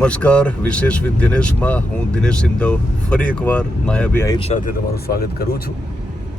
નમસ્કાર, વિશેષ વિથ દિનેશમાં હું દિનેશ સિંધવ ફરી એકવાર માયાભી આહિર સાથે તમારું સ્વાગત કરું છું.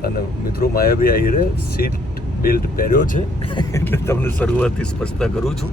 અને મિત્રો, માયાભી આહિરે સીટ બેલ્ટ પહેર્યો છે, એટલે તમને શરૂઆતથી સ્પષ્ટતા કરું છું.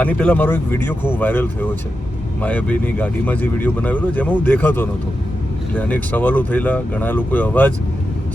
આની પહેલાં મારો એક વીડિયો ખૂબ વાયરલ થયો છે. માયાભીની ગાડીમાં જે વીડિયો બનાવેલો, જેમાં હું દેખાતો નહોતો. એટલે અનેક સવાલો થયેલા, ઘણા લોકોએ અવાજ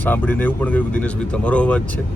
સાંભળીને એવું પણ કહ્યું દિનેશભાઈ તમારો અવાજ છે.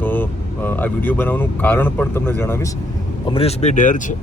તો આ વીડિયો બનાવવાનું કારણ પણ તમને જણાવીશ. અમરેશભાઈ ડેર છે.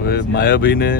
હવે માયાભાઈને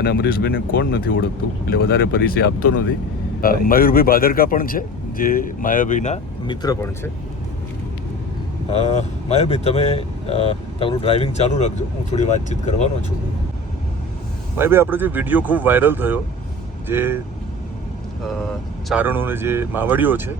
અને અમરીશભાઈને કોણ નથી ઓળખતું? એટલે વધારે પરિચય આપતો નથી. મયુરભાઈ ભાદરકા પણ છે જે માયાભાઈના મિત્ર પણ છે. માયાભાઈ તમે તમારું ડ્રાઇવિંગ ચાલુ રાખજો. હું થોડી વાતચીત કરવાનો છું. માયાભાઈ આપણો જે વીડિયો ખૂબ વાયરલ થયો જે ચારણોને જે માવડીઓ છે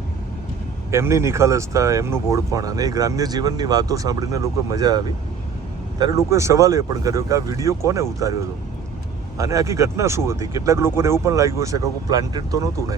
એમની નિખાલસતા એમનું ભોળપણ અને એ ગ્રામ્ય જીવનની વાતો સાંભળીને લોકો મજા આવી. ત્યારે લોકોએ સવાલ એ પણ કર્યો કે આ વીડિયો કોને ઉતાર્યો હતો? અને આખી ઘટના શું હતી? કેટલાક લોકોને એવું પણ લાગ્યું હશે કે પ્લાન્ટેડ તો નહોતું ને,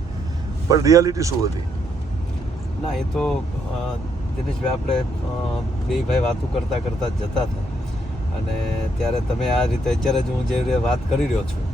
પણ રિયાલિટી શું હતી? ના, એ તો દિનેશભાઈ આપણે બે ભાઈ વાતો કરતા કરતા જતા હતા. અને ત્યારે તમે આ રીતે અત્યારે જ હું જે રીતે વાત કરી રહ્યો છું,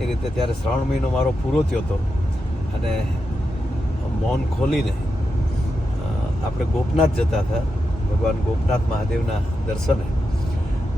એ રીતે ત્યારે શ્રાવણ મહિનો મારો પૂરો થયો હતો. અને મૌન ખોલીને આપણે ગોપનાથ જતા હતા, ભગવાન ગોપનાથ મહાદેવના દર્શને.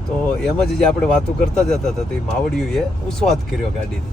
તો એમ જ જે આપણે વાતો કરતા જતા હતા તો એ માવડીઓએ ઉસ્વાદ કર્યો ગાડીને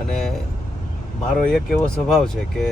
અને મારો એક એવો સ્વભાવ છે કે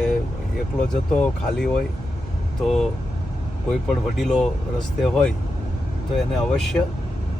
એકલો જતો ખાલી હોય તો કોઈ પણ વડીલો રસ્તે હોય તો એને અવશ્ય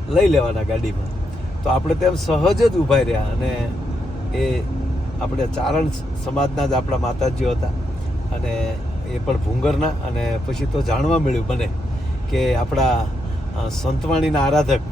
લઈ લેવાના ગાડીમાં. તો આપણે તેમ સહજ જ ઊભા રહ્યા અને એ આપણે ચારણ સમાજના જ આપણા માતાજીઓ હતા. અને એ પણ ભૂંગરના અને પછી તો જાણવા મળ્યું મને કે આપણા સંતવાણીના આરાધક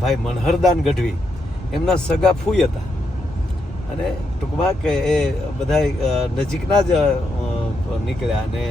ભાઈ મનહરદાન ગઢવી, એમના સગા ફૂઈ હતા. અને ટૂંકમાં કે એ બધા નજીકના જ નીકળ્યા અને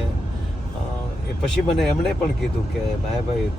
એ પછી મને એમણે પણ કીધું કે, ભાઈ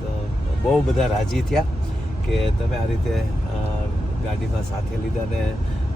બહુ બધા રાજી થયા કે તમે આ રીતે ગાડીમાં સાથે લીધા ને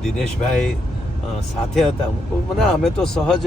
દિનેશભાઈ સાથે હતા. મને અમે તો સહજ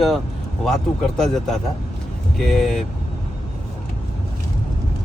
વાતું કરતા જતા હતા કે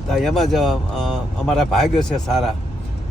તો એમાં જ અમારા ભાગ્યો છે સારા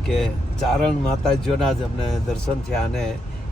કે ચારણ માતાજીઓના જ અમને દર્શન થયા અને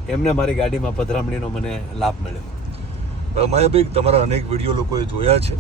એમને મારી ગાડીમાં પધરામણીનો મને લાભ મળ્યો. માયાભાઈ તમારા અનેક વીડિયો લોકોએ જોયા છે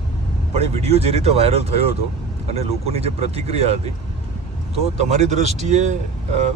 પણ એ વીડિયો જે રીતે વાયરલ થયો હતો અને લોકોની જે પ્રતિક્રિયા હતી તો તમારી દ્રષ્ટિએ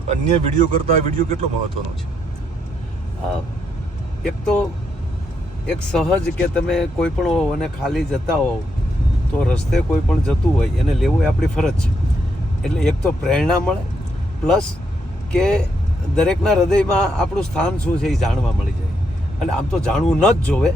અન્ય વીડિયો કરતાં આ વીડિયો કેટલો મહત્વનો છે? એક તો એક સહજ કે તમે કોઈ પણ હોવ અને ખાલી જતા હોવ તો રસ્તે કોઈ પણ જતું હોય, એને લેવું એ આપણી ફરજ છે. એટલે એક તો પ્રેરણા મળે, પ્લસ કે દરેકના હૃદયમાં આપણું સ્થાન શું છે એ જાણવા મળી જાય. અને આમ તો જાણવું ન જ જોવે,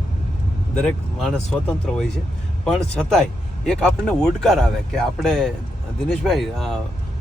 દરેક માણસ સ્વતંત્ર હોય છે. પણ છતાંય એક આપણને ઓડકાર આવે કે આપણે દિનેશભાઈ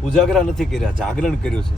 ઉજાગરા નથી કર્યા, જાગરણ કર્યું છે.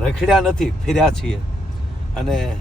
રખડ્યા નથી, ફેર્યા છીએ. અને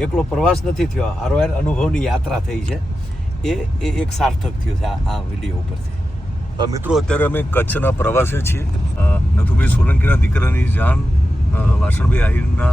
એકલો પ્રવાસ નથી થયો. હારોહાર અનુભવની યાત્રા થઈ છે. એ એ એક સાર્થક થયું છે આ આ વીડિયો ઉપરથી. મિત્રો અત્યારે અમે કચ્છના પ્રવાસે છીએ. નથુભાઈ સોલંકીના દીકરાની જાન વાસણભાઈ આહિરના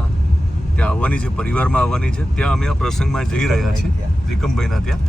ત્યાં આવવાની છે પરિવારમાં આવવાની છે. ત્યાં અમે આ પ્રસંગમાં જઈ રહ્યા છીએ ત્રિકમભાઈના ત્યાં.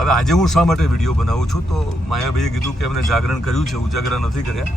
હવે આજે હું શા માટે વીડિયો બનાવું છું? તો માયાભાઈએ કીધું કે એમને જાગરણ કર્યું છે ઉજાગરા નથી કર્યા.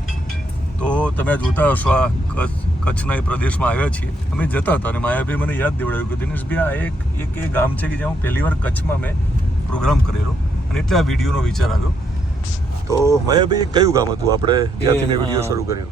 તો તમે જોતા હશો આ કચ્છ કચ્છના એ પ્રદેશમાં આવ્યા છીએ. અમે જતા હતા અને માયાભાઈ મને યાદ દેવડાવ્યું કે દિનેશભાઈ આ એક એક એ ગામ છે કે જ્યાં હું પહેલી વાર કચ્છમાં મેં પ્રોગ્રામ કરેલો અને એટલે આ વિડીયોનો વિચાર આવ્યો. તો માયાભાઈ એ કયું ગામ હતું? આપણે ત્યાંથી મેં વીડિયો શરૂ કર્યો.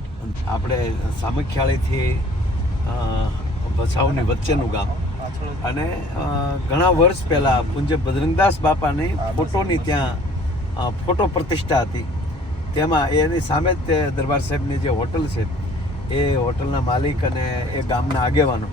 આપણે સામખ્યાળીથી ભચાઉની વચ્ચેનું ગામ. અને ઘણા વર્ષ પહેલાં પૂજ્ય બજરંગદાસ બાપાની ફોટોની ત્યાં ફોટો પ્રતિષ્ઠા હતી. તેમાં એની સામે જ તે દરબાર સાહેબની જે હોટલ છે એ હોટલના માલિક અને એ ગામના આગેવાનો.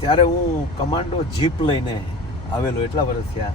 ત્યારે હું કમાન્ડો જીપ લઈને આવેલો એટલા વર્ષ થયા.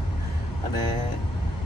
અને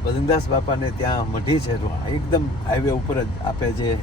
બદનદાસ બાપાને ત્યાં મઢી છે એકદમ હાઈવે ઉપર જ આપે જે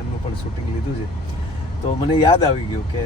એમનું પણ શૂટિંગ લીધું છે. તો મને યાદ આવી ગયું કે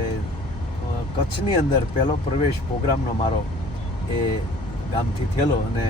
કચ્છની અંદર પહેલો પ્રવેશ પ્રોગ્રામનો મારો એ ગામથી થયેલો અને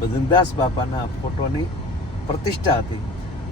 બદનદાસ બાપાના ફોટોની પ્રતિષ્ઠા હતી.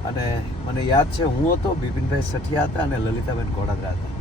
અને મને યાદ છે, હું હતો, બિપિનભાઈ સઠિયા હતા અને લલિતાબેન ઘોડાદરા હતા.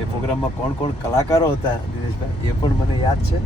એ પ્રોગ્રામમાં કોણ કોણ કલાકારો હતા, દિનેશભાઈ, એ પણ મને યાદ છે.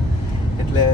એટલે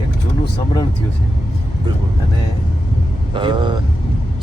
એક જૂનું સમરણ થયું છે. બિલકુલ. અને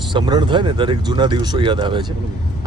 સમરણ થાય ને દરેક જૂના દિવસો યાદ આવે છે.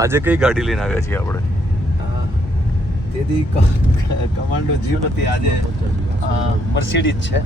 આજે કઈ ગાડી લઈને આવ્યા છીએ આપણે? તેથી કમાન્ડો જીપ હતી આજે. મર્સિડીઝ છે.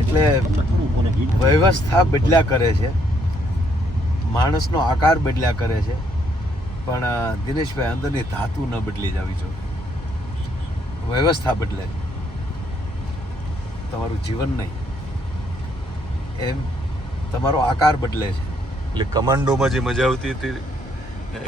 એટલે વ્યવસ્થા બદલ્યા કરે છે. માણસનો આકાર બદલ્યા કરે છે. પણ દિનેશભાઈ અંદરની ધાતુ ન બદલી જવી જોઈએ વ્યવસ્થા બદલે. છે તમારું જીવન નહીં. એમ તમારો આકાર બદલે છે. એટલે કમાન્ડોમાં જે મજા આવતી હતી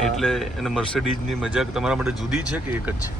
એટલે એને મર્સિડીઝની મજા તમારા માટે જુદી છે કે એક જ છે?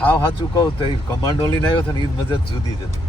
હાવ સાચું કહું તો એ કમાન્ડો લઈને આવ્યો હતો ને એ મજા જુદી જ હતી.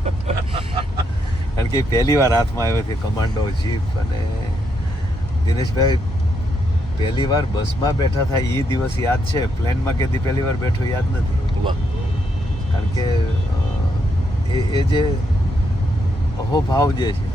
કારણ કે એ પહેલી વાર હાથમાં આવ્યો છે કમાન્ડો જીપ અને દિનેશભાઈ પહેલી વાર બસમાં બેઠા થાય એ દિવસ યાદ છે? પ્લેનમાં કેદી પહેલી વાર બેઠો યાદ નથી? કારણ કે એ એ જે અહોભાવ જે છે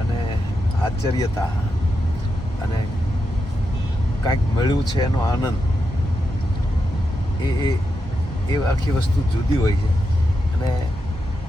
અને આશ્ચર્યતા અને કાંઈક મળ્યું છે એનો આનંદ, એ એ એ આખી વસ્તુ જુદી હોય છે. અને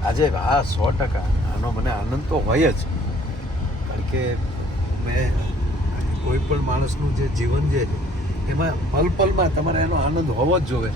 આજે હા સો ટકા આનો મને આનંદ તો હોય જ, કારણ કે મેં કોઈ પણ માણસનું જે જીવન જે છે, એમાં પલ પલમાં તમારે એનો આનંદ હોવો જ જોવે.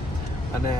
અને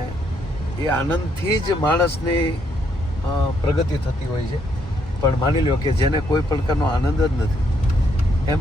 એ આનંદથી જ માણસની પ્રગતિ થતી હોય છે. પણ માની લો કે જેને કોઈ પ્રકારનો આનંદ જ નથી. એમ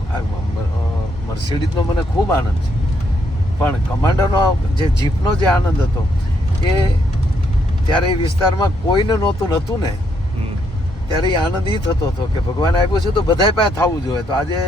મર્સિડીઝનો મને ખૂબ આનંદ છે. પણ કમાન્ડરનો જે જીપનો જે આનંદ હતો એ ત્યારે એ વિસ્તારમાં કોઈને નહોતું નહોતું ને. ત્યારે એ આનંદ એ થતો હતો કે ભગવાન આપ્યું છે તો બધાય પાસે થવું જોઈએ. તો આજે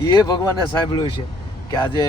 એ ભગવાને સાંભળ્યું છે કે આજે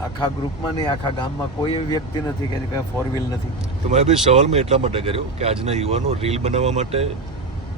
આખા ગ્રુપમાં નહીં આખા ગામમાં કોઈ એવી વ્યક્તિ નથી કે એની પાસે ફોર વ્હીલ નથી. તો મેં બી સવાલ મેં એટલા માટે કર્યો કે આજના યુવાનો રીલ બનાવવા માટે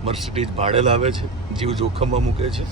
મર્સિડીઝ ભાડે લાવે છે જીવ જોખમમાં મૂકે છે.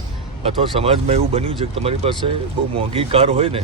અથવા સમાજમાં એવું બન્યું છે કે તમારી પાસે બહુ મોંઘી કાર હોય ને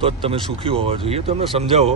તો જ તમે સુખી હોવા જોઈએ. તો એમને સમજાવો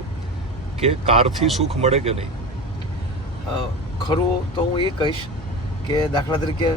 કે કારથી સુખ મળે કે નહીં? ખરું તો હું એ કહીશ કે દાખલા તરીકે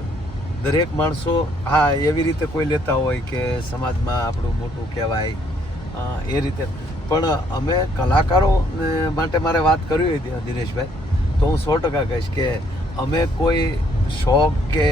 દરેક માણસો હા એવી રીતે કોઈ લેતા હોય કે સમાજમાં આપણું મોટું કહેવાય. એ રીતે. પણ અમે કલાકારો માટે મારે વાત કરવી હતી દિનેશભાઈ. તો હું સો ટકા કહીશ કે અમે કોઈ શોખ કે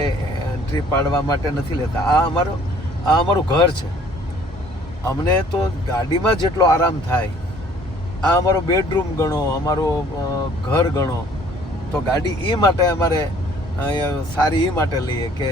એન્ટ્રી પાડવા માટે નથી લેતા. આ અમારો, આ અમારું ઘર છે. અમને તો ગાડીમાં જેટલો આરામ થાય, આ અમારો બેડરૂમ ગણો, અમારો ઘર ગણો, તો ગાડી એ માટે અમારે સારી એ માટે લઈએ કે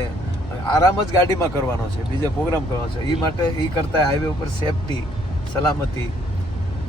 આરામ જ ગાડીમાં કરવાનો છે, બીજે પ્રોગ્રામ કરવાનો છે. એ માટે એ કરતાં હાઈવે ઉપર સેફટી સલામતી.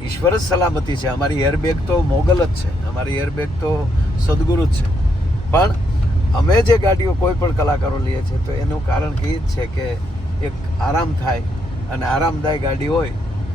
ઈશ્વર જ સલામતી છે. અમારી એરબેગ તો મોગલ જ છે. અમારી એરબેગ તો સદગુરુ જ છે. પણ અમે જે ગાડીઓ કોઈ પણ કલાકારો લઈએ છીએ, તો એનું કારણ એ જ છે કે એક આરામ થાય અને આરામદાયક ગાડી હોય,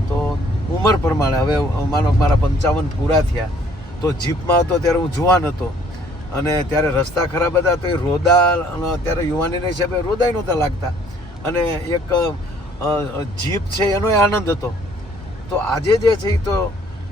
તો ઉંમર પ્રમાણે. હવે માનો મારા પંચાવન પૂરા થયા, તો જીપમાં હતો ત્યારે હું જુવાન હતો. અને ત્યારે રસ્તા ખરાબ હતા, તો એ રોદા ત્યારે યુવાનીના હિસાબે રોદાય નહોતા લાગતા. અને એક જીપ છે એનો આનંદ હતો. તો આજે જે છે એ તો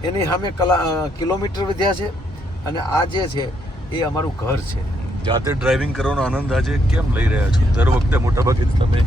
એની સામે કલા કિલોમીટર વધ્યા છે અને આ જે છે એ અમારું ઘર છે. જાતે ડ્રાઇવિંગ કરવાનો આનંદ આજે કેમ લઈ રહ્યા છો? દર વખતે મોટાભાગે તમે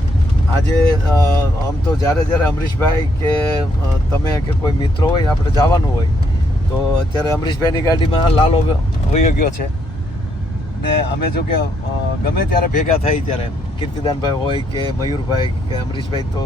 આજે આમ તો જ્યારે જ્યારે અમરીશભાઈ કે તમે કે કોઈ મિત્રો હોય આપણે જવાનું હોય તો અત્યારે અમરીશભાઈની ગાડીમાં લાલો વયો ગયો છે. ને અમે જો કે ગમે ત્યારે ભેગા થાય ત્યારે કીર્તિદાનભાઈ હોય કે મયુરભાઈ કે અમરીશભાઈ તો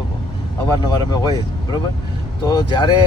અવારનવાર અમે હોય જ બરાબર? તો જ્યારે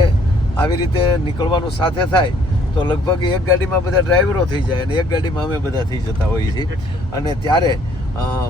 આવી રીતે નીકળવાનું સાથે થાય, તો લગભગ એક ગાડીમાં બધા ડ્રાઈવરો થઈ જાય અને એક ગાડીમાં અમે બધા થઈ જતા હોઈએ છીએ. અને ત્યારે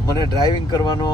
મને ડ્રાઇવિંગ કરવાનો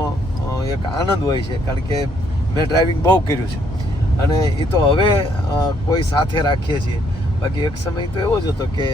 એક આનંદ હોય છે, કારણ કે મેં ડ્રાઇવિંગ બહુ કર્યું છે. અને એ તો હવે કોઈ સાથે રાખીએ છીએ. બાકી એક સમય તો એવો જ હતો કે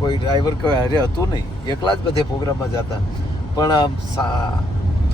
કોઈ ડ્રાઈવર કોઈ હારે હતું નહીં. એકલા જ બધે પ્રોગ્રામમાં જતા. પણ આમ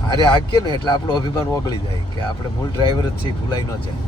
હારે હાકીએ ને એટલે આપણું અભિમાન ઓગળી જાય કે આપણે મૂળ ડ્રાઈવર જ છીએ ભૂલાઈ ન જાય.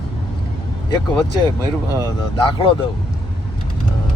એક વચ્ચે મયુર દાખલો દઉં.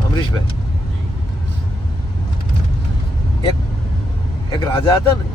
અમરીશભાઈ. એક એક રાજા હતા ને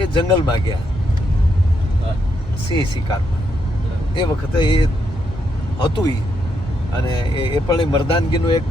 એ જંગલમાં ગયા. સિંહ શિકારમાં એ વખતે એ હતું એ અને એ એ પણ એ મર્દાનગીનું એક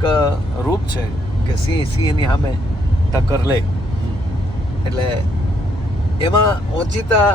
રૂપ છે કે સિંહ સિંહની સામે ટક્કર લે. એટલે એમાં ઓચિતા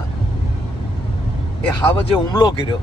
એ હાવજે હુમલો કર્યો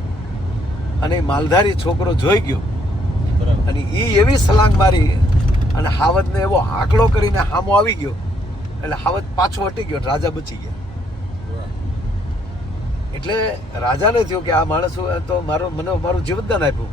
અને માલધારી છોકરો જોઈ ગયો. અને એ એવી સલાંગ મારી અને હાવજને એવો હાકલો કરીને હામો આવી ગયો. એટલે હાવજ પાછો હટી ગયો રાજા બચી ગયા. એટલે રાજાને થયું કે આ માણસ તો મારો મને મારું જીવતદાન આપ્યું.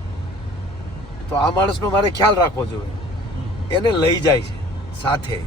તો આ માણસનો મારે ખ્યાલ રાખવો જોઈએ. એને લઈ જાય છે સાથે.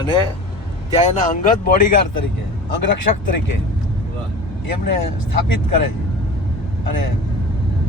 અને ત્યાં એના અંગત બોડીગાર્ડ તરીકે અંગરક્ષક તરીકે એમને સ્થાપિત કરે છે. અને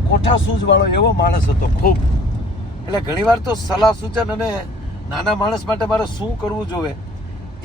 કોઠા સૂઝવાળો એવો માણસ હતો ખૂબ. એટલે ઘણીવાર તો સલાહ સૂચન અને નાના માણસ માટે મારે શું કરવું જોઈએ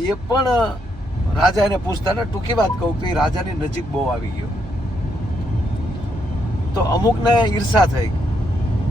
એ પણ રાજા એને પૂછતા ને ટૂંકી વાત કહું કે રાજાની નજીક બહુ આવી ગયો. તો અમુકને ઈર્ષા થઈ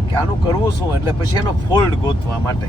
કે આનું કરવું શું? એટલે પછી એનો ફોલ્ડ ગોતવા માટે.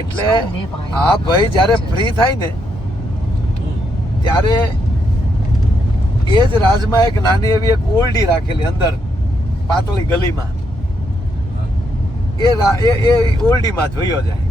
એટલે આ ભાઈ જ્યારે ફ્રી થાય ને ત્યારે એ જ રાજમાં એક નાની એવી એક ઓરડી રાખેલી અંદર પાતળી ગલીમાં. એ એ એ ઓરડીમાં જ વયો જાય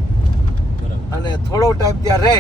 અને થોડો ટાઈમ ત્યાં રહે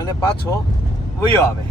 અને પાછો વયો આવે.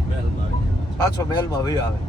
પાછો મહેલમાં વયો આવે.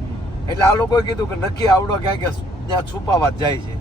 એટલે આ લોકોએ કીધું કે નક્કી આવડો ક્યાંક કે ત્યાં છુપાવા જ જાય છે.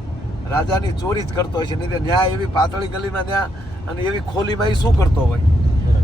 રાજાની ચોરી જ કરતો હોય છે નહીં ત્યાં એવી પાતળી ગલીમાં ત્યાં અને એવી ખોલીમાં એ શું કરતો હોય?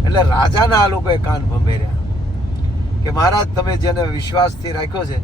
એટલે રાજાના આ લોકોએ કાન ભંભેર્યા. કે મહારાજ, તમે જેને વિશ્વાસથી રાખ્યો છે,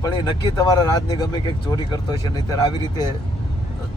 પણ એ નક્કી તમારા રાજની ગમે કંઈક ચોરી કરતો છે નહીંતર આવી રીતે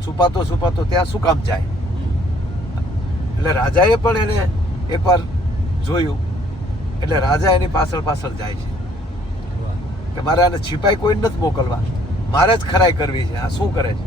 છુપાતો છુપાતો ત્યાં શું કામ જાય? એટલે રાજાએ પણ એને એકવાર જોયું, એટલે રાજા એની પાછળ પાછળ જાય છે. કે મારે આને છિપાઈ કોઈ નથી મોકલવા. મારે જ ખરાઈ કરવી છે, આ શું કરે છે?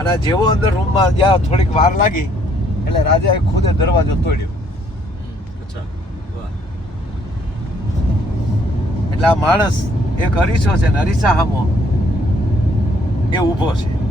અને જેવો અંદર રૂમમાં જ્યાં થોડીક વાર લાગી, એટલે રાજાએ ખુદે દરવાજો તોડ્યો. એટલે આ માણસ એક અરીસો છે ને અરીસા હામો એ ઊભો છે.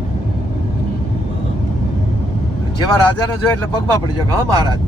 જેવા રાજાને જોયો એટલે પગમાં પડી જાય હા, મહારાજ.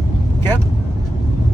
કેમ?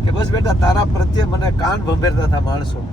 કે બસ બેટા, તારા પ્રત્યે મને કાન ભંભેરતા હતા માણસો.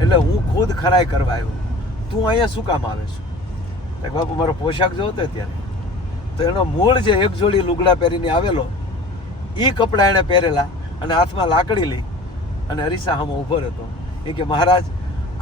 એટલે હું ખુદ ખરાઈ કરવા આવ્યો. તું અહીંયા શું કામ આવે છું? બાપુ, મારો પોશાક જોવો તો ત્યારે. તો એનો મૂળ જે એક જોડી લુગડા પહેરીને આવેલો એ કપડાં એણે પહેરેલા અને હાથમાં લાકડી લઈ અને અરીસા હામો ઊભો રહેતો. એ કે, મહારાજ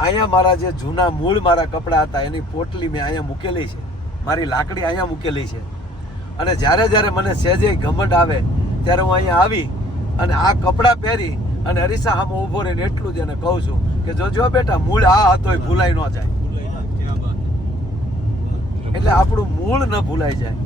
અહીંયા મારા જે જૂના મૂળ મારા કપડાં હતા, એની પોટલી મેં અહીંયા મૂકેલી છે. મારી લાકડી અહીંયા મૂકેલી છે. અને જ્યારે જ્યારે મને સહેજે ઘમંડ આવે, ત્યારે હું અહીંયા આવી અને આ કપડાં પહેરી અને અરીસા સામે ઊભો રહીને એટલું જ એને કહું છું કે જો જો બેટા, મૂળ આ હતો એ ભૂલાઈ ન જાય. એટલે આપણું મૂળ ન ભૂલાઈ જાય.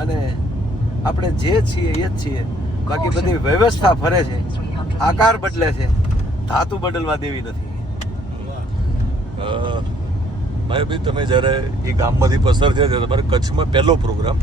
અને આપણે જે છીએ એ જ છીએ. બાકી બધી વ્યવસ્થા ફરે છે. આકાર બદલે છે. ધાતુ બદલવા દેવી નથી. ભાઈ તમે જ્યારે એ ગામમાંથી પસાર થયા ત્યારે તમારે કચ્છમાં પહેલો પ્રોગ્રામ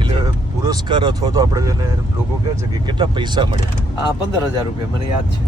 એટલે પુરસ્કાર અથવા તો આપણે જેને લોકો કહે છે કે કેટલા પૈસા મળ્યા? આ પંદર હજાર રૂપિયા મને યાદ છે.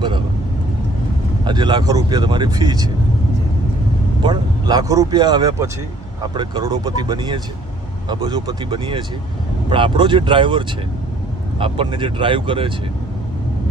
બરાબર. આજે લાખો રૂપિયા તમારી ફી છે. પણ લાખો રૂપિયા આવ્યા પછી આપણે કરોડોપતિ બનીએ છીએ અબજોપતિ બનીએ છીએ. પણ આપણો જે ડ્રાઈવર છે આપણને જે ડ્રાઈવ કરે છે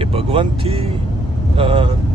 એ ભગવાનથી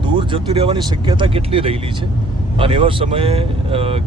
દૂર જતી રહેવાની શક્યતા કેટલી રહેલી છે? અને એવા સમયે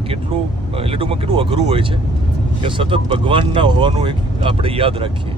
કેટલું ટૂંકમાં કેટલું અઘરું હોય છે? કે સતત ભગવાનના હોવાનું એક આપણે યાદ રાખીએ.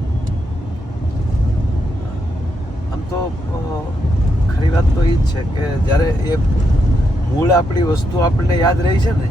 આમ તો ખરી વાત તો એ જ છે કે જ્યારે એ મૂળ આપણી વસ્તુ આપણને યાદ રહી છે ને,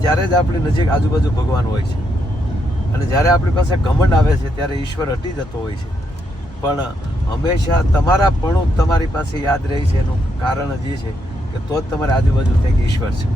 ત્યારે જ આપણી નજીક આજુબાજુ ભગવાન હોય છે. અને જ્યારે આપણી પાસે ઘમંડ આવે છે, ત્યારે ઈશ્વર હટી જતો હોય છે. પણ હંમેશા તમારા પણ તમારી પાસે યાદ રહી છે, એનું કારણ જ એ છે કે તો જ તમારી આજુબાજુ કંઈક ઈશ્વર છે.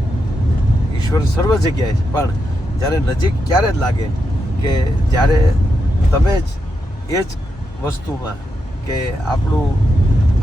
ઈશ્વર સર્વ જગ્યાએ છે. પણ જ્યારે નજીક ક્યારે જ લાગે કે જ્યારે તમે જ એ જ વસ્તુમાં કે આપણું,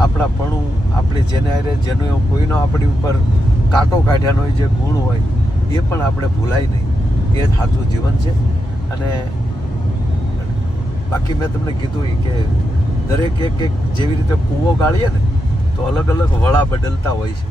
આપણા પણું, આપણી જેને હારે જેનો કોઈનો આપણી ઉપર કાંટો કાઢ્યાનો જે ગુણ હોય, એ પણ આપણે ભૂલાય નહીં. એ જ સાચું જીવન છે. અને બાકી મેં તમને કીધું કે દરેક એક એક જેવી રીતે કૂવો ગાળીએ ને તો અલગ અલગ વળા બદલતા હોય છે.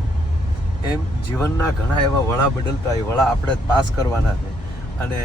એમ જીવનના ઘણા એવા વળા બદલતા હોય વળા આપણે પાસ કરવાના છે. અને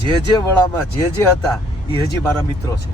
જે જે વળામાં જે જે હતા એ હજી મારા મિત્રો છે.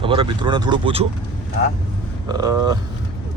તમારા મિત્રોને થોડું પૂછું? હા.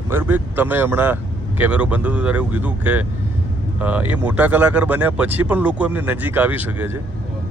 મયુરભાઈ તમે હમણાં કેમેરો બંધ હતો ત્યારે એવું કીધું કે એ મોટા કલાકાર બન્યા પછી પણ લોકો એમની નજીક આવી શકે છે.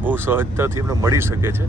બહુ સહજતાથી એમને મળી શકે છે.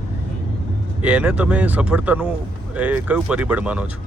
એને તમે સફળતાનું, એ કયું પરિબળ માનો છો?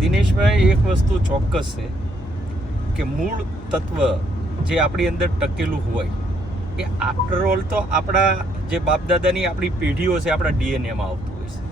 દિનેશભાઈ, એક વસ્તુ ચોક્કસ છે કે મૂળ તત્વ જે આપણી અંદર ટકેલું હોય, એ આફ્ટર ઓલ તો આપણા જે બાપદાદાની આપણી પેઢીઓ છે, આપણા ડીએનએમાં આવતું હોય છે.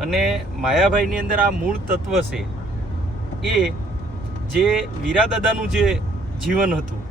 અને માયાભાઈની અંદર આ મૂળ તત્વ છે, એ જે વીરાદાદાનું જે જીવન હતું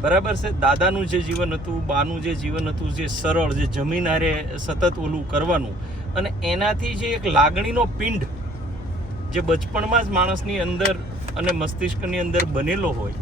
બરાબર છે? દાદાનું જે જીવન હતું, બાનું જે જીવન હતું, જે સરળ, જે જમીન હારે સતત ઓલું કરવાનું અને એનાથી જે એક લાગણીનો પિંડ જે બચપણમાં જ માણસની અંદર અને મસ્તિષ્કની અંદર બનેલો હોય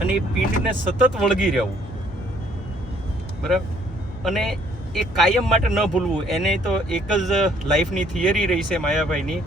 અને એ પિંડને સતત વળગી રહેવું. બરાબર? અને એ કાયમ માટે ન ભૂલવું. એને તો એક જ લાઈફની થિયરી રહી છે માયાભાઈની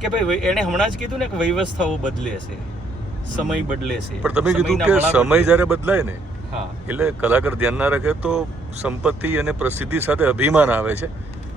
કે ભાઈ એણે હમણાં જ કીધું ને કે વ્યવસ્થાઓ બદલે છે. સમય બદલે છે. પણ તમે કીધું કે સમય જ્યારે બદલાય ને હા. એટલે કલાકાર ધ્યાન ના રાખે તો સંપત્તિ અને પ્રસિદ્ધિ સાથે અભિમાન આવે છે.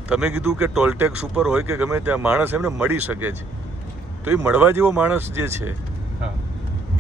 તમે કીધું કે ટોલટેક્સ ઉપર હોય કે ગમે ત્યાં માણસ એમને મળી શકે છે. તો એ મળવા જેવો માણસ જે છે હા.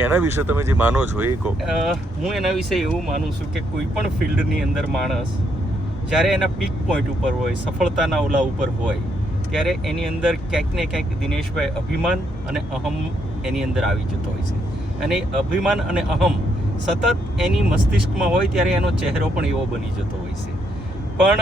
એના વિશે તમે જે માનો છો એ કહો. હું એના વિશે એવું માનું છું કે કોઈ પણ ફિલ્ડની અંદર માણસ જ્યારે એના પીક પોઈન્ટ ઉપર હોય સફળતાના ઓલા ઉપર હોય ત્યારે એની અંદર ક્યાંક ને ક્યાંક દિનેશભાઈ અભિમાન અને અહમ એની અંદર આવી જતો હોય છે. અને અભિમાન અને અહમ સતત એની મસ્તિષ્કમાં હોય ત્યારે એનો ચહેરો પણ એવો બની જતો હોય છે. પણ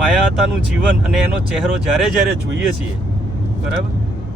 માયાતાનું જીવન અને એનો ચહેરો જ્યારે જ્યારે જોઈએ છીએ, બરાબર?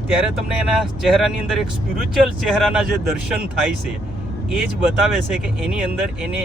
ત્યારે તમને એના ચહેરાની અંદર એક સ્પિરિચ્યુઅલ ચહેરાના જે દર્શન થાય છે, એ જ બતાવે છે કે એની અંદર એને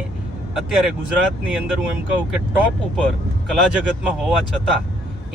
અત્યારે ગુજરાતની અંદર હું એમ કહું કે ટોપ ઉપર કલા જગતમાં હોવા છતાં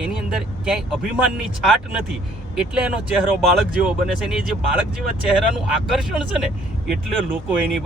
એની અંદર ક્યાંય અભિમાનની છાટ નથી. એટલે એનો ચહેરો બાળક જેવો બને છે અને એ જે બાળક જેવા ચહેરાનું આકર્ષણ છે ને એટલે લોકો એની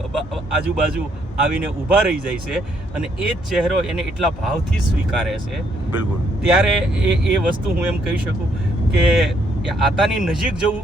આજુબાજુ આવીને ઊભા રહી જાય છે અને એ જ ચહેરો એને એટલા ભાવથી સ્વીકારે છે. બિલકુલ. ત્યારે એ એ વસ્તુ હું એમ કહી શકું કે આતાની નજીક જવું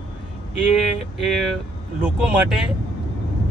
એ એ લોકો માટે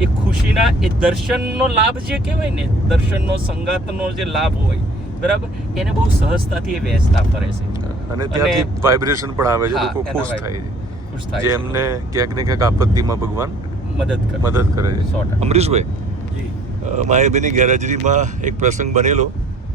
એ ખુશીના એ દર્શનનો લાભ જે કહેવાય ને દર્શનનો સંગાતનો જે લાભ હોય બરાબર? એને બહુ સહજતાથી એ વહેંચતા ફરે છે. અને ત્યાંથી વાઇબ્રેશન પણ આવે છે લોકો ખુશ થાય છે. જે એમને ક્યાંક ને ક્યાંક આપત્તિમાં ભગવાન મદદ કરે. મદદ કરે છે. અમરીશભાઈ? માયાબેની ગેરહાજરીમાં એક પ્રસંગ બનેલો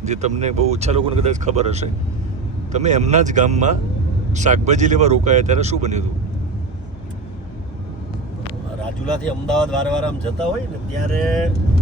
જે તમને બહુ ઓછા લોકોને કદાચ ખબર હશે. તમે એમના જ ગામમાં શાકભાજી લેવા રોકાયા ત્યારે શું બન્યું હતું? રાજુલાથી અમદાવાદ વારે વારે આમ જતા હોય ને ત્યારે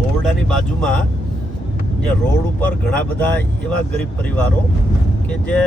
બોરડાની બાજુમાં ત્યાં રોડ ઉપર ઘણા બધા એવા ગરીબ પરિવારો કે જે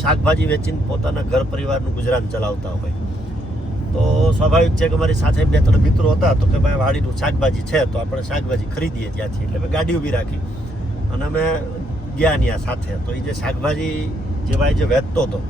શાકભાજી વેચીને પોતાના ઘર પરિવારનું ગુજરાન ચલાવતા હોય. તો સ્વાભાવિક છે કે મારી સાથે બે ત્રણ મિત્રો હતા તો કે ભાઈ વાડીનું શાકભાજી છે તો આપણે શાકભાજી ખરીદીએ ત્યાંથી. એટલે મેં ગાડી ઊભી રાખી. અને અમે ગયા ત્યાં સાથે. તો એ જે શાકભાજી જે ભાઈ જે વેચતો હતો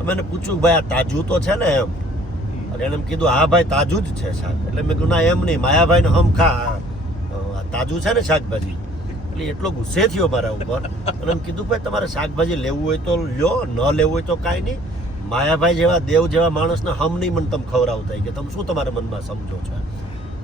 અમે એને પૂછ્યું ભાઈ આ તાજું તો છે ને એમ? એને એમ કીધું, હા ભાઈ, તાજું જ છે શાક. એટલે મેં કીધું, ના, એમ નહીં. માયાભાઈને હમ ખા. તાજું છે ને શાકભાજી. એટલે એટલો ગુસ્સે થયો મારા ઉપર. અને કીધું, ભાઈ, તમારે શાકભાજી લેવું હોય તો લ્યો, ન લેવું હોય તો કાંઈ નહીં. માયાભાઈ જેવા દેવ જેવા માણસને હમ નહીં મને તમે ખવડાવતા કે તમે શું તમારા મનમાં સમજો છો?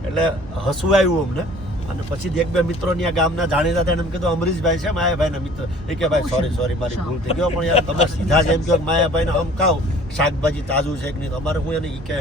એટલે હસવું આવ્યું અમને. અને પછી એક બે મિત્રો આ ગામના જાણીતા હતા એમ કીધું, અમરીશભાઈ છે, માયાભાઈના મિત્ર. એ કે, ભાઈ સોરી સોરી મારી ભૂલ થઈ ગયો પણ યાર, તમે સીધા જ એમ કહો માયાભાઈને હમ ખાવ શાકભાજી તાજું છે કે નહીં? તમારે હું એને એ કે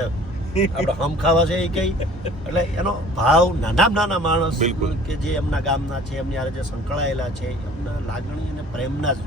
આપણે હમ ખાવા છે એ કઈ. એટલે એનો ભાવ નાના નાના માણસ કે જે એમના ગામના છે એમની આરે જે સંકળાયેલા છે એમના લાગણી અને પ્રેમના જ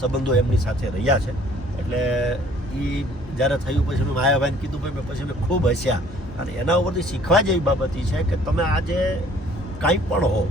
સંબંધો એમની સાથે રહ્યા છે. એટલે એ જ્યારે થયું પછી મેં માયાભાઈને કીધું ભાઈ મેં પછી મેં ખૂબ હસ્યા. અને એના ઉપરથી શીખવા જેવી બાબત એ છે કે તમે આજે કાંઈ પણ હો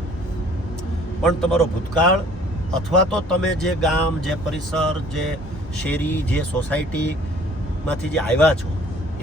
પણ તમારો ભૂતકાળ અથવા તો તમે જે ગામ જે પરિસર જે શેરી જે સોસાયટીમાંથી જે આવ્યા છો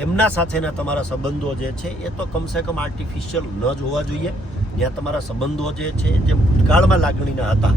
એમના સાથેના તમારા સંબંધો જે છે એ તો કમસે કમ આર્ટિફિશિયલ ન જ હોવા જોઈએ. જ્યાં તમારા સંબંધો જે છે, જે ભૂતકાળમાં લાગણીના હતા,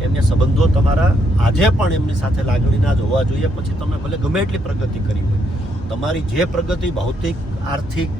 એમને સંબંધો તમારા આજે પણ એમની સાથે લાગણીના જ હોવા જોઈએ. પછી તમે ભલે ગમે એટલી પ્રગતિ કરી હોય, તમારી જે પ્રગતિ ભૌતિક, આર્થિક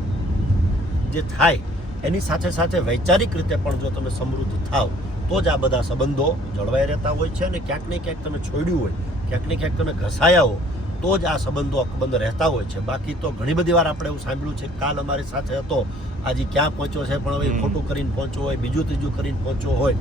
જે થાય, એની સાથે સાથે વૈચારિક રીતે પણ જો તમે સમૃદ્ધ થાવ, તો જ આ બધા સંબંધો જળવાઈ રહેતા હોય છે અને ક્યાંક ને ક્યાંક તમે છોડ્યું હોય, ક્યાંક ને ક્યાંક તમે ઘસાયા હો તો જ આ સંબંધો અકબંધ રહેતા હોય છે. બાકી તો ઘણી બધી વાર આપણે એવું સાંભળ્યું છે કાલ અમારી સાથે હતો આજે ક્યાં પહોંચ્યો છે પણ હવે ખોટું કરીને પહોંચ્યો હોય બીજું ત્રીજું કરીને પહોંચ્યો હોય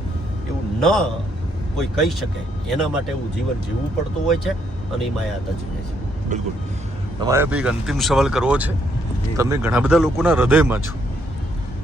એવું ન કોઈ કહી શકે. એના માટે એવું જીવન જીવવું પડતું હોય છે અને એ માયા જીવે છે. બિલકુલ. તમારે બી અંતિમ સવાલ કરવો છે. તમે ઘણા બધા લોકોના હૃદયમાં છો.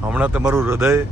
હમણાં તમારું હૃદય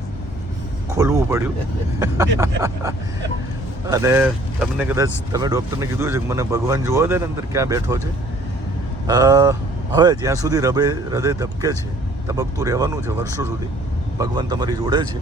ખોલવું પડ્યું. અને તમને કદાચ તમે ડૉક્ટરને કીધું છે કે મને ભગવાન જોવા દે ને અંદર ક્યાં બેઠો છે. હવે જ્યાં સુધી હૃદય હૃદય ધબકે છે તબકતું રહેવાનું છે વર્ષો સુધી ભગવાન તમારી જોડે છે.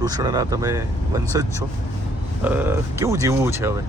કૃષ્ણના તમે વંશજ છો. કેવું જીવવું છે હવે?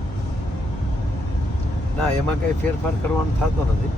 ના એમાં કંઈ ફેરફાર કરવાનો થતો નથી.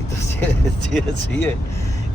એ તો જે છીએ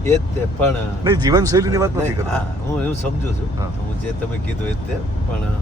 એ જ તે પણ નહીં જીવનશૈલીની વાત નથી કરતો. હું એવું સમજુ છું. હું. જે તમે કીધું એ તે પણ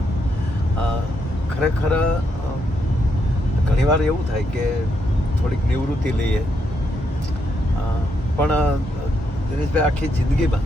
ખરેખર ઘણીવાર એવું થાય કે થોડીક નિવૃત્તિ લઈએ. પણ દિનેશભાઈ, આખી જિંદગીમાં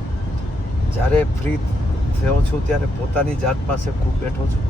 જ્યારે ફ્રી થયો છું, ત્યારે પોતાની જાત પાસે ખૂબ બેઠો છું.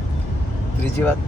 ત્રીજી વાત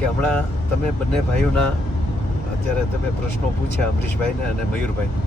કે હમણાં તમે બંને ભાઈઓના, અત્યારે તમે પ્રશ્નો પૂછ્યા અમરીશભાઈને અને મયુરભાઈને.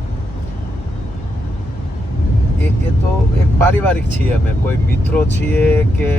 એ એ તો એક પારિવારિક છીએ અમે. કોઈ મિત્રો છીએ કે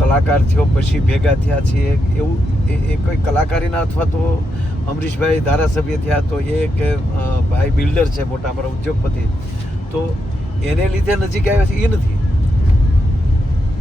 કલાકાર થયો, પછી ભેગા થયા છીએ. એવું એ કોઈ કલાકારીના અથવા તો અમરીશભાઈ ધારાસભ્ય થયા તો એ કે ભાઈ બિલ્ડર છે, મોટા અમારા ઉદ્યોગપતિ. તો એને લીધે નજીક આવ્યા છે, એ નથી.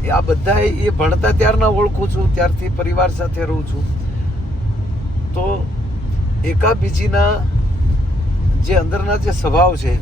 એ આ બધા એ ભણતા ત્યારના ઓળખું છું, ત્યારથી પરિવાર સાથે રહું છું. તો એકાબીજીના જે અંદરના જે સ્વભાવ છે,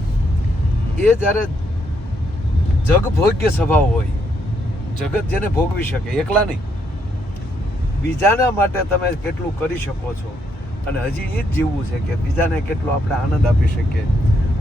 એ જ્યારે જગભોગ્ય સ્વભાવ હોય જગત જેને ભોગવી શકે એકલા નહીં બીજાના માટે તમે કેટલું કરી શકો છો અને હજી એ જ જીવવું છે કે બીજાને કેટલો આપણે આનંદ આપી શકીએ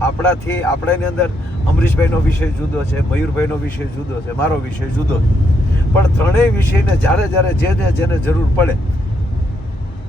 આપણાથી આપણાની અંદર અમરીશભાઈનો વિષય જુદો છે મયુરભાઈનો વિષય જુદો છે મારો વિષય જુદો છે પણ ત્રણેય વિષયને જ્યારે જ્યારે જેને જેને જરૂર પડે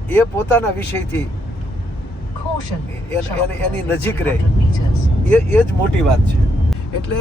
એ પોતાના વિષયથી. એની- નજીક રહે. એ એ જ મોટી વાત છે એટલે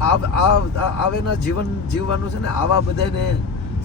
આવેના જીવન, જીવવાનું છે ને આવા બધાને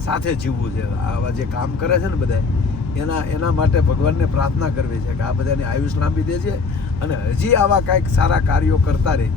સાથે જીવવું છે. આવા જે કામ કરે છે ને બધા, એના એના માટે ભગવાનને પ્રાર્થના કરવી છે કે આ બધાને આયુષ લાંબી દેજે અને હજી આવા કાંઈક સારા કાર્યો કરતા રહે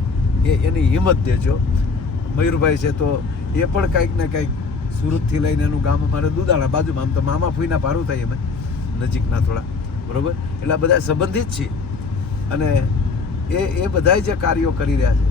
એ એની હિંમત દેજો. મયુરભાઈ છે તો એ પણ કાંઈક ને કાંઈક સુરતથી લઈને એનું ગામ અમારે દુધાળા બાજુમાં, આમ તો મામા ફૂઈના પારું થાય અમે નજીકના થોડા, બરાબર? એટલે બધા સંબંધિત છીએ અને એ એ બધાય જે કાર્યો કરી રહ્યા છે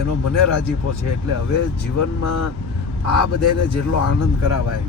એનો મને રાજીપો છે. એટલે હવે જીવનમાં આ બધાને જેટલો આનંદ કરાવાય,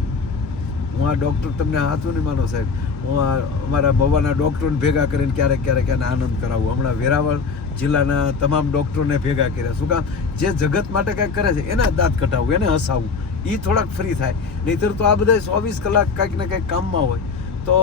હું આ ડૉક્ટર તમને હાથું નહીં માનો સાહેબ. હું અમારા બવાના ડૉક્ટરોને ભેગા કરીને ક્યારેક ક્યારેક એને આનંદ કરાવું. હમણાં વેરાવળ જિલ્લાના તમામ ડૉક્ટરોને ભેગા કર્યા. શું કામ? જે જગત માટે કંઈક કરે છે, એને દાંત કટાવવું એને હસાવવું એ થોડાક ફ્રી થાય. નહીંતર તો આ બધા ચોવીસ કલાક કંઈક ને કંઈક કામમાં હોય. તો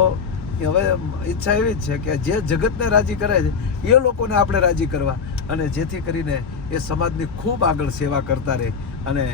હવે ઈચ્છા એવી જ છે કે જે જગતને રાજી કરે છે એ લોકોને આપણે રાજી કરવા અને જેથી કરીને એ સમાજની ખૂબ આગળ સેવા કરતા રહે અને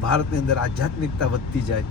ભારતની અંદર આધ્યાત્મિકતા વધતી જાય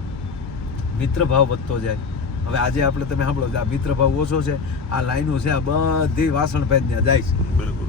મિત્રભાવ વધતો જાય. હવે આજે આપણે તમે સાંભળો આ મિત્રભાવ ઓછો છે આ લાઈનો છે આ બધી વાસણભાઈ ત્યાં જાય છે.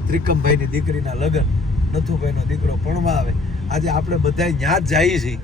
ત્રિકમભાઈની દીકરીના લગ્ન નથુભાઈનો દીકરો પણમાં આવે. આજે આપણે બધા ત્યાં જ જઈએ છીએ.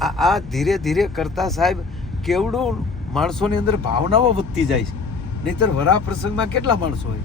આ આ ધીરે ધીરે કરતા સાહેબ કેવડું માણસોની અંદર ભાવનાઓ વધતી જાય છે. નહીતર વરા પ્રસંગમાં કેટલા માણસો હોય?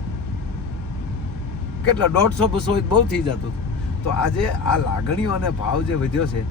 કેટલા? દોઢસો બસો હોય બહુ થઈ જતું હતું. તો આજે આ લાગણીઓ અને ભાવ જે વધ્યો છે,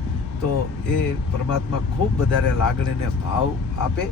તો એ પરમાત્મા ખૂબ વધારે લાગણીને ભાવ આપે,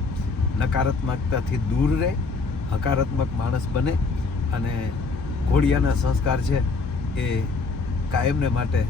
નકારાત્મકતાથી દૂર રહે, હકારાત્મક માણસ બને અને ઘોડિયાના સંસ્કાર છે એ કાયમને માટે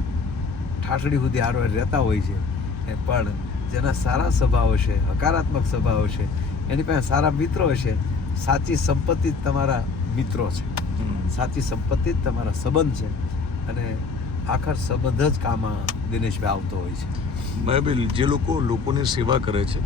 ઠાઠડી સુધી આરો રહેતા હોય છે. પણ જેના સારા સ્વભાવો છે હકારાત્મક સ્વભાવો છે એની પાસે સારા મિત્રો હશે સાચી સંપત્તિ જ તમારા મિત્રો છે. સાચી સંપત્તિ જ તમારા સંબંધ છે. અને આખર સંબંધ જ કામ દિનેશભાઈ આવતો હોય છે. માયાબેન જે લોકો લોકોની સેવા કરે છે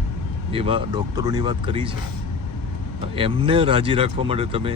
એવા ડૉક્ટરોની વાત કરી છે. એમને રાજી રાખવા માટે તમે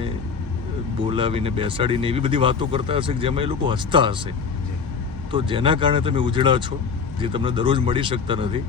બોલાવીને બેસાડીને એવી બધી વાતો કરતા હશે કે જેમાં એ લોકો હસતા હશે. તો જેના કારણે તમે ઉજળા છો જે તમને દરરોજ મળી શકતા નથી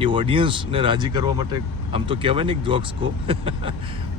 એ ઓડિયન્સને રાજી કરવા માટે, આમ તો કહેવાય ને જોક્સ કહો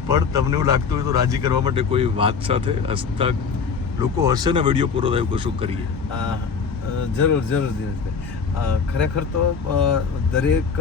પણ તમને એવું લાગતું હોય તો રાજી કરવા માટે કોઈ વાત સાથે હસતા લોકો હશે ને વીડિયો પૂરો થાય કશું કરીએ? જરૂર જરૂર, દિનેશભાઈ. ખરેખર તો દરેક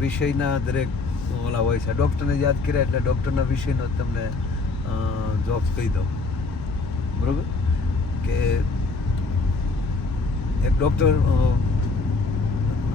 વિષયના દરેક ઓલા હોય છે. ડૉક્ટરને યાદ કર્યા એટલે ડૉક્ટરના વિષયનો તમને જોબ્સ કહી દઉં. બરોબર? કે એક ડૉક્ટર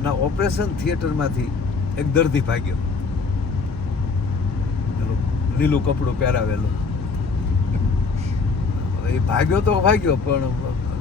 ના ઓપરેશન થિયેટરમાંથી એક દર્દી ભાગ્યો. લીલું કપડું પહેરાવેલું. એ ભાગ્યો તો ભાગ્યો, પણ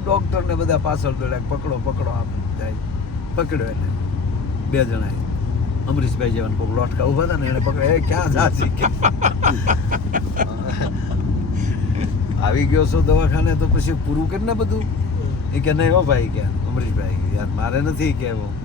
ડૉક્ટરને બધા પાછળ દોડ્યા, પકડો પકડો, આમ જાય. પકડ્યો એને. બે જણાએ. અમરીશભાઈ જેવાને કોઈક લોટકા ઊભા હતા ને, એને પકડ્યો. એ, ક્યાં કે? આવી ગયો છો દવાખાને તો પછી પૂરું કરીને બધું? એ કે, નહીં હો ભાઈ, કે. અમરીશભાઈ, યાર, મારે નથી કે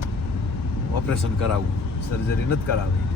ઓપરેશન કરાવવું સર્જરી નથી કરાવવી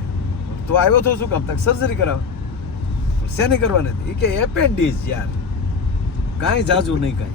તો આવ્યો તો શું કામ? તક સર્જરી કરાવે? શેની કરવાની હતી? એ કે એપેન્ડિસ યાર. કાંઈ જાજુ નહીં કાંઈ.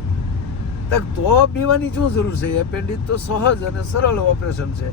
તક તો બીવાની શું જરૂર છે? એપેન્ડિક્સ તો સહજ અને સરળ ઓપરેશન છે.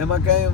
એમાં કાંઈ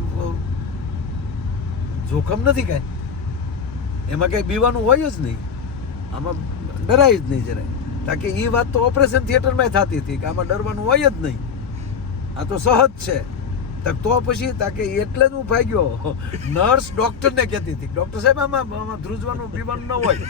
જોખમ નથી કાંઈ? એમાં કાંઈ બીવાનું હોય જ નહીં. આમાં ડરાય જ નહીં જરાય. તાકે એ વાત તો ઓપરેશન થિયેટરમાં થતી હતી, કે આમાં ડરવાનું હોય જ નહીં. આ તો સહજ છે. તો પછી તાકે એટલે જ હું ભાગ્યો. નર્સ ડોક્ટરને કહેતી હતી. ડોક્ટર સાહેબ, આમાં આમાં ધ્રુજવાનું બીમાર ન હોય.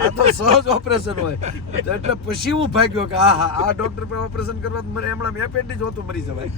આ તો સહજ ઓપરેશન હોય. એટલે પછી હું ભાગ્યો કે આ હા આ ડોક્ટર પર ઓપરેશન કરવા મને હમણાં એપેન્ડિક્સ હોતું મરી જવાય.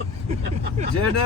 જેને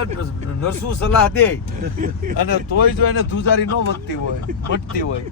નર્સુ સલાહ દે અને તોય જો એને ધ્રુજારી ન વધતી હોય પટતી હોય,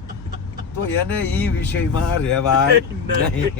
તો એને એ વિષયમાં રહેવાય નહીં.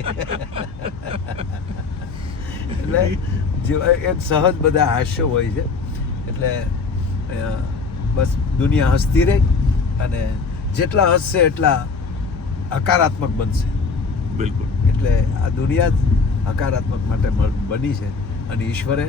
એટલે એક સહજ બધા હાસ્ય હોય છે. એટલે બસ દુનિયા હસતી રહે અને જેટલા હસશે એટલા હકારાત્મક બનશે. બિલકુલ. એટલે આ દુનિયા જ હકારાત્મક માટે બની છે અને ઈશ્વરે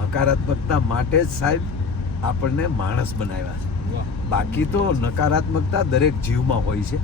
હકારાત્મકતા માટે જ સાહેબ આપણને માણસ બનાવ્યા છે. બાકી તો નકારાત્મકતા દરેક જીવમાં હોય છે.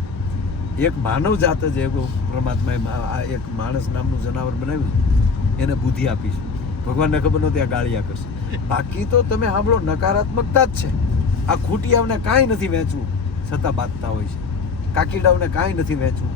એક માનવ જાત જ એવું પરમાત્માએ આ એક માણસ નામનું જનાવર બનાવ્યું એને બુદ્ધિ આપી છે. ભગવાનને ખબર નહોતી આ ગાળિયા કરશે. બાકી તો તમે સાંભળો નકારાત્મકતા જ છે. આ ખૂટિયાઓને કાંઈ નથી વેચવું છતાં બાંધતા હોય છે. કાકીડાઓને કાંઈ નથી વેચવું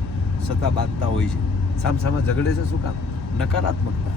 છતાં બાંધતા હોય છે. સામસામા ઝઘડે છે શું કામ? નકારાત્મકતા.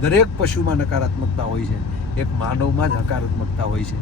દરેક પશુમાં નકારાત્મકતા હોય છે. એક માનવમાં જ હકારાત્મકતા હોય છે.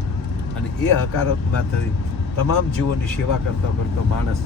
અને એ હકારાત્મકતાથી તમામ જીવોની સેવા કરતો કરતો માણસ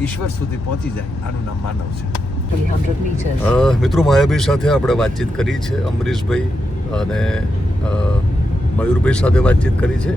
ઈશ્વર સુધી પહોંચી જાય. આનું નામ માનવ છે. 300 meters. અ, મિત્રો માયાભાઈ સાથે આપણે વાતચીત કરી છે અમરીશભાઈ અને મયુરભાઈ સાથે વાતચીત કરી છે.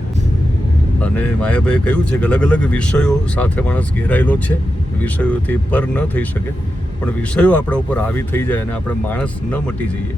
અને માયાભાઈએ કહ્યું છે કે અલગ અલગ વિષયો સાથે માણસ ઘેરાયેલો છે. વિષયોથી પર ન થઈ શકે. પણ વિષયો આપણા ઉપર હાવી થઈ જાય અને આપણે માણસ ન મટી જઈએ.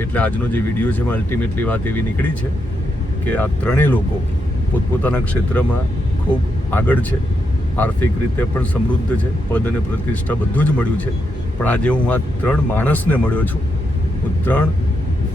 એટલે આજનો જે વીડિયો છે, એમાં અલ્ટિમેટલી વાત એવી નીકળી છે કે આ ત્રણેય લોકો પોતપોતાના ક્ષેત્રમાં ખૂબ આગળ છે. આર્થિક રીતે પણ સમૃદ્ધ છે. પદ અને પ્રતિષ્ઠા બધું જ મળ્યું છે. પણ આજે હું આ ત્રણ માણસને મળ્યો છું. હું ત્રણ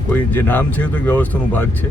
કોઈ જે નામ છે તો વ્યવસ્થાનો ભાગ છે.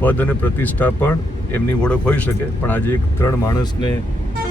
પદ અને પ્રતિષ્ઠા પણ એમની ઓળખ હોઈ શકે, પણ આજે એક ત્રણ માણસને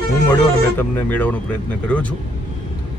હું મળ્યો અને મેં તમને મેળવવાનો પ્રયત્ન કર્યો છું.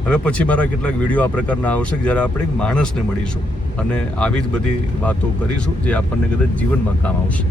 હવે પછી મારા કેટલાક વીડિયો આ પ્રકારના આવશે જ્યારે આપણે એક માણસને મળીશું અને આવી જ બધી વાતો કરીશું જે આપણને કદાચ જીવનમાં કામ આવશે.